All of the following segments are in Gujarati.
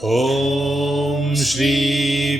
ॐ श्री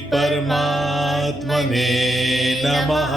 परमात्मने नमः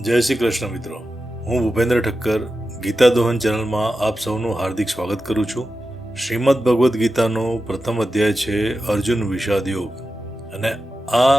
જય શ્રી કૃષ્ણ મિત્રો હું ભૂપેન્દ્ર ઠક્કર ગીતા દોહન ચેનલમાં આપ સૌનું હાર્દિક સ્વાગત કરું છું શ્રીમદ ભગવદ્ ગીતાનો પ્રથમ અધ્યાય છે અર્જુન વિષાદ યોગ અને આ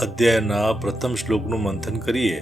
અધ્યાયના પ્રથમ શ્લોકનું મંથન કરીએ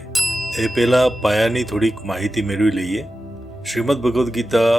એ પહેલાં પાયાની થોડીક માહિતી મેળવી લઈએ શ્રીમદ ભગવદ્ ગીતા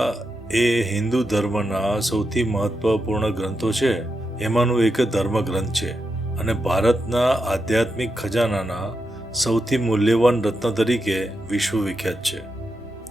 એ હિન્દુ ધર્મના સૌથી મહત્વપૂર્ણ ગ્રંથો છે. એમાંનું એક ધર્મ ગ્રંથ છે અને ભારતના આધ્યાત્મિક ખજાનાના સૌથી મૂલ્યવાન રત્ન તરીકે વિશ્વ વિખ્યાત છે.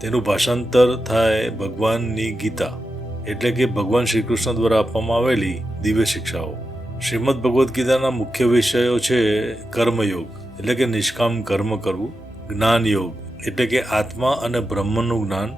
તેનું ભાષાંતર થાય ભગવાનની ગીતા, એટલે કે ભગવાન શ્રી કૃષ્ણ દ્વારા આપવામાં આવેલી દિવ્ય શિક્ષાઓ. શ્રીમદ ભગવદ્ ગીતાના મુખ્ય વિષયો છે કર્મયોગ, એટલે કે નિષ્કામ કર્મ કરવું જ્ઞાન યોગ એટલે કે આત્મા અને બ્રહ્મનું જ્ઞાન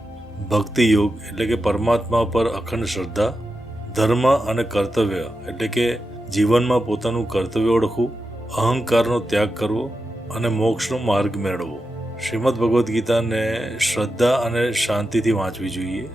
ભક્તિ યોગ એટલે કે પરમાત્મા પર અખંડ શ્રદ્ધા, ધર્મ અને કર્તવ્ય, એટલે કે જીવનમાં પોતાનું કર્તવ્ય ઓળખવું, અહંકારનો ત્યાગ કરવો અને મોક્ષનો માર્ગ મેળવવો. શ્રીમદ ભગવદ્ ગીતાને શ્રદ્ધા અને શાંતિથી વાંચવી જોઈએ.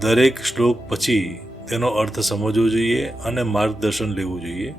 દરેક શ્લોક પછી તેનો અર્થ સમજવો જોઈએ અને માર્ગદર્શન લેવું જોઈએ.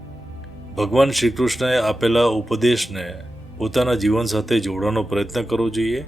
ભગવાન શ્રી કૃષ્ણએ આપેલા ઉપદેશને પોતાના જીવન સાથે જોડવાનો પ્રયત્ન કરવો જોઈએ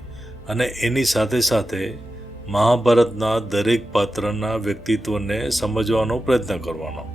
અને એની સાથે સાથે મહાભારતના દરેક પાત્રના વ્યક્તિત્વને સમજવાનો પ્રયત્ન કરવાનો.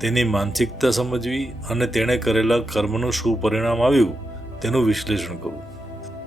તેની માનસિકતા સમજવી અને તેણે કરેલા કર્મનું શું પરિણામ આવ્યું, તેનું વિશ્લેષણ કરવું.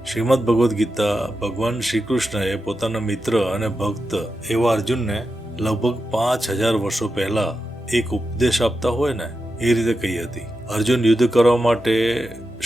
શ્રીમદ ભગવદ્ ગીતા ભગવાન શ્રી કૃષ્ણએ પોતાના મિત્ર અને ભક્ત એવા અર્જુનને લગભગ પાંચ હજાર વર્ષો પહેલા એક ઉપદેશ આપતા હોય ને, એ રીતે કહી હતી. અર્જુન યુદ્ધ કરવા માટે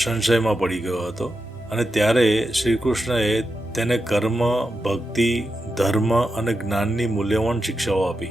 સંશયમાં પડી ગયો હતો અને ત્યારે શ્રી કૃષ્ણએ તેને કર્મ, ભક્તિ ધર્મ અને જ્ઞાનની મૂલ્યવાન શિક્ષાઓ આપી.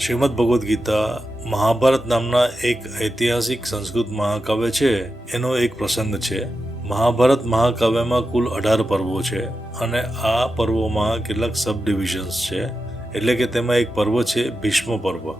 શ્રીમદ ભગવદ્ ગીતા મહાભારત નામના એક ઐતિહાસિક સંસ્કૃત મહાકાવ્ય છે. એનો એક પ્રસંગ છે. મહાભારત મહાકાવ્યમાં કુલ અઢાર પર્વો છે અને આ પર્વોમાં કેટલાક સબ ડિવિઝન્સ છે. એટલે કે તેમાં એક પર્વ છે ભીષ્મ પર્વ.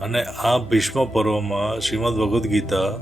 અને આ ભીષ્મ પર્વમાં શ્રીમદ ભગવદ્ ગીતા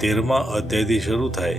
તેરમા અધ્યાયથી શરૂ થાય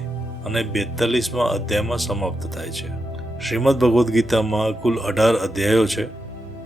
અને બેતાલીસમાં અધ્યાયમાં સમાપ્ત થાય છે. શ્રીમદ ભગવદ્ ગીતામાં કુલ અઢાર અધ્યાયો છે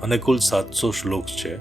અને કુલ સાતસો શ્લોક છે.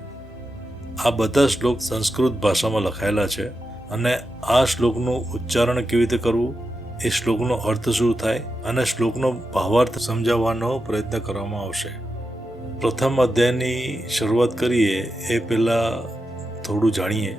આ બધા શ્લોક સંસ્કૃત ભાષામાં લખાયેલા છે અને આ શ્લોકનું ઉચ્ચારણ કેવી રીતે કરવું? એ શ્લોકનો અર્થ શું થાય અને શ્લોકનો ભાવાર્થ સમજાવવાનો પ્રયત્ન કરવામાં આવશે. પ્રથમ અધ્યાયની શરૂઆત કરીએ એ પહેલાં થોડું જાણીએ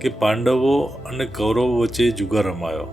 કે પાંડવો અને કૌરવો વચ્ચે જુગાર રમાયો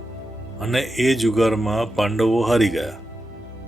અને એ જુગારમાં પાંડવો હારી ગયા.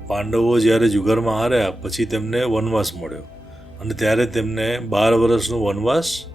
પાંડવો જ્યારે જુગારમાં હાર્યા, પછી તેમને વનવાસ મળ્યો. અને ત્યારે તેમને બાર વર્ષનો વનવાસ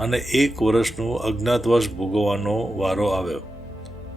અને એક વર્ષનો અજ્ઞાતવાસ ભોગવવાનો વારો આવ્યો.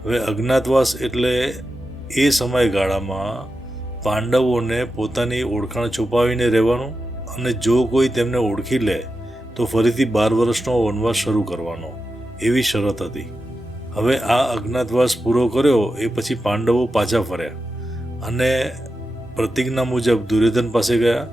હવે અજ્ઞાતવાસ એટલે એ સમયગાળામાં પાંડવોને પોતાની ઓળખાણ છુપાવીને રહેવાનું અને જો કોઈ તેમને ઓળખી લે, તો ફરીથી બાર વર્ષનો વનવાસ શરૂ કરવાનો. એવી શરત હતી. હવે આ અજ્ઞાતવાસ પૂરો કર્યો, એ પછી પાંડવો પાછા ફર્યા. અને પ્રતિજ્ઞા મુજબ દુર્યોધન પાસે ગયા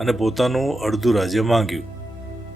અને પોતાનું અડધું રાજ્ય માંગ્યું.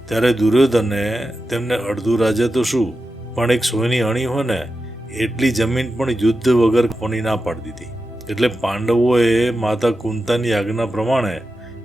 ત્યારે દુર્યોધને તેમને અડધું રાજ્ય તો શું? પણ એક સોયની અણી હોય ને એટલી જમીન પણ યુદ્ધ વગર કોની ના પાડી દીધી. એટલે પાંડવોએ માતા કુંતાની આજ્ઞા પ્રમાણે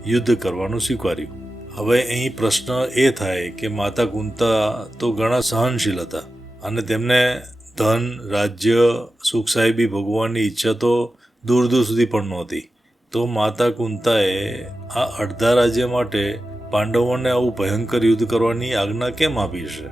યુદ્ધ કરવાનું સ્વીકાર્યું. હવે અહીં પ્રશ્ન એ થાય કે માતા કુંતા તો ઘણા સહનશીલ હતા અને તેમને ધન, રાજ્ય, સુખ સાહેબી ભગવાનની ઈચ્છા તો દૂર દૂર સુધી પણ નહોતી. તો માતા કુંતાએ આ અડધા રાજ્ય માટે પાંડવોને આવું ભયંકર યુદ્ધ કરવાની આજ્ઞા કેમ આપી છે?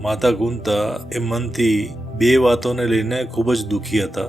માતા કુંતા એ મનથી બે વાતોને લઈને ખૂબ જ દુઃખી હતા.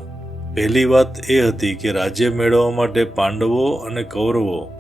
પહેલી વાત એ હતી કે રાજ્ય મેળવવા માટે પાંડવો અને કૌરવો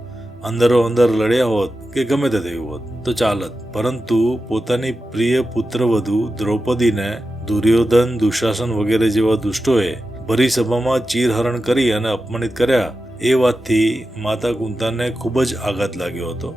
અંદરો અંદર લડ્યા હોત કે ગમે તે થયું હોત, તો ચાલત. પરંતુ પોતાની પ્રિય પુત્રવધુ દ્રૌપદીને દુર્યોધન, દુશાસન વગેરે જેવા દુષ્ટોએ ભરી સભામાં ચીરહરણ કરી અને અપમાનિત કર્યા. એ વાતથી માતા કુંતાને ખૂબ જ આઘાત લાગ્યો હતો.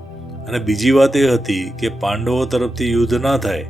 અને બીજી વાત એ હતી કે પાંડવો તરફથી યુદ્ધ ના થાય,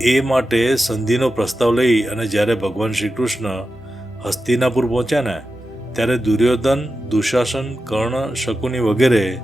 એ માટે સંધિનો પ્રસ્તાવ લઈ અને જ્યારે ભગવાન શ્રી કૃષ્ણ હસ્તિનાપુર પહોંચ્યા ને, ત્યારે દુર્યોધન, દુશાસન, કર્ણ, શકુની વગેરે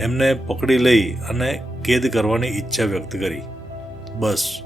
એમને પકડી લઈ અને કેદ કરવાની ઈચ્છા વ્યક્ત કરી. બસ,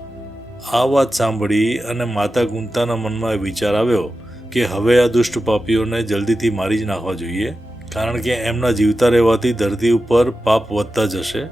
આ વાત સાંભળી અને માતા કુંતાના મનમાં વિચાર આવ્યો કે હવે આ દુષ્ટ પાપીઓને જલ્દીથી મારી જ નાખવા જોઈએ, કારણ કે એમના જીવતા રહેવાથી ધરતી ઉપર પાપ વધતા જશે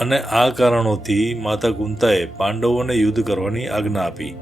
અને આ કારણોથી માતા કુંતાએ પાંડવોને યુદ્ધ કરવાની આજ્ઞા આપી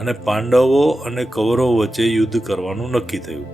અને પાંડવો અને કૌરવો વચ્ચે યુદ્ધ કરવાનું નક્કી થયું.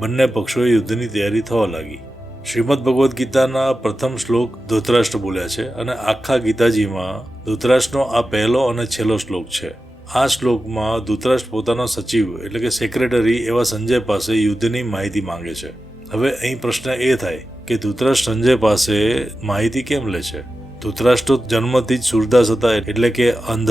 બંને પક્ષોએ યુદ્ધની તૈયારી થવા લાગી. શ્રીમદ ભગવદ્ ગીતાના પ્રથમ શ્લોક ધૃતરાષ્ટ્ર બોલ્યા છે અને આખા ગીતાજીમાં ધૃતરાષ્ટ્રનો આ પહેલો અને છેલ્લો શ્લોક છે. આ શ્લોકમાં ધૃતરાષ્ટ્ર પોતાનો સચિવ, એટલે કે સેક્રેટરી એવા સંજય પાસે યુદ્ધની માહિતી માંગે છે. હવે અહીં પ્રશ્ન એ થાય કે ધૃતરાષ્ટ્ર સંજય પાસે માહિતી કેમ લે છે? ધૃતરાષ્ટ્ર જન્મથી જ સૂરદાસ હતા, એટલે કે અંધ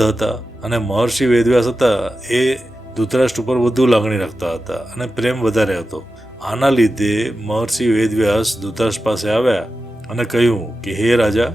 હતા, અને મહર્ષિ વેદવ્યાસ હતા એ ધૃતરાષ્ટ્ર ઉપર વધુ લાગણી રાખતા હતા અને પ્રેમ વધારે હતો. આના લીધે મહર્ષિ વેદવ્યાસ ધૃતરાષ્ટ્ર પાસે આવ્યા અને કહ્યું કે, હે રાજા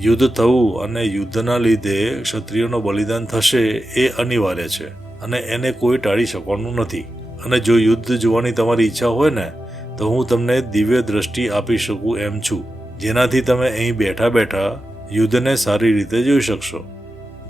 યુદ્ધ થવું અને યુદ્ધના લીધે ક્ષત્રિયોનું બલિદાન થશે એ અનિવાર્ય છે અને એને કોઈ ટાળી શકવાનું નથી. અને જો યુદ્ધ જોવાની તમારી ઈચ્છા હોય ને, તો હું તમને દિવ્ય દ્રષ્ટિ આપી શકું એમ છું. જેનાથી તમે અહીં બેઠા બેઠા યુદ્ધને સારી રીતે જોઈ શકશો.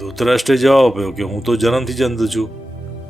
ધૃતરાષ્ટ્રે જવાબ આપ્યો કે હું તો જન્મથી જ અંધ છું.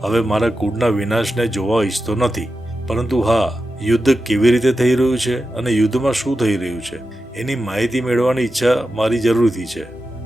હવે મારા કુળના વિનાશને જોવા ઈચ્છતો નથી. પરંતુ હા, યુદ્ધ કેવી રીતે થઈ રહ્યું છે અને યુદ્ધમાં શું થઈ રહ્યું છે? એની માહિતી મેળવવાની ઈચ્છા મારી જરૂરથી છે.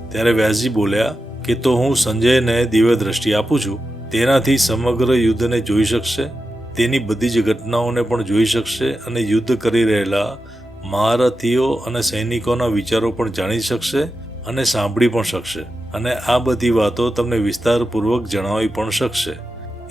ત્યારે વ્યાસજી બોલ્યા કે તો હું સંજયને દિવ્ય દ્રષ્ટિ આપું છું, તેનાથી સમગ્ર યુદ્ધને જોઈ શકશે, તેની બધી જ ઘટનાઓને પણ જોઈ શકશે અને યુદ્ધ કરી રહેલા મહારથીઓ અને સૈનિકોના વિચારો પણ જાણી શકશે અને સાંભળી પણ શકશે અને આ બધી વાતો તમને વિસ્તારપૂર્વક જણાવી પણ શકશે.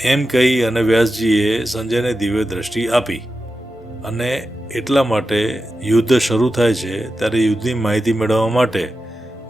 એમ કહી અને વ્યાસજીએ સંજયને દિવ્ય દ્રષ્ટિ આપી અને એટલા માટે યુદ્ધ શરૂ થાય છે ત્યારે યુદ્ધની માહિતી મેળવવા માટે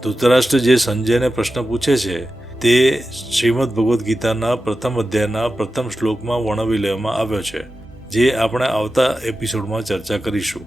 ધૃતરાષ્ટ્ર જે સંજયને પ્રશ્ન પૂછે છે, તે શ્રીમદ ભગવદ્ ગીતાના પ્રથમ અધ્યાયના પ્રથમ શ્લોકમાં વર્ણવી લેવામાં આવ્યો છે, જે આપણે આવતા એપિસોડમાં ચર્ચા કરીશું.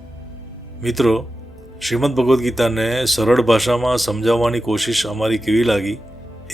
મિત્રો, શ્રીમદ ભગવદ્ ગીતાને સરળ ભાષામાં સમજાવવાની કોશિશ અમારી કેવી લાગી?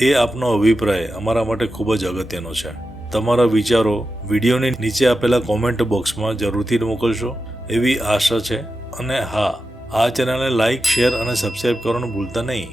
એ આપનો અભિપ્રાય અમારા માટે ખૂબ જ અગત્યનો છે. તમારા વિચારો વિડીયોની નીચે આપેલા કોમેન્ટ બોક્સમાં જરૂરથી મોકલશો. એવી આશા છે. અને હા, આ ચેનલને લાઇક શેર અને સબસ્ક્રાઈબ કરવાનું ભૂલતા નહીં.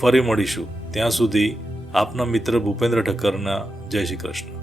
ફરી મળીશું. ત્યાં સુધી આપના મિત્ર ભૂપેન્દ્ર ઠક્કરના જય શ્રી કૃષ્ણ.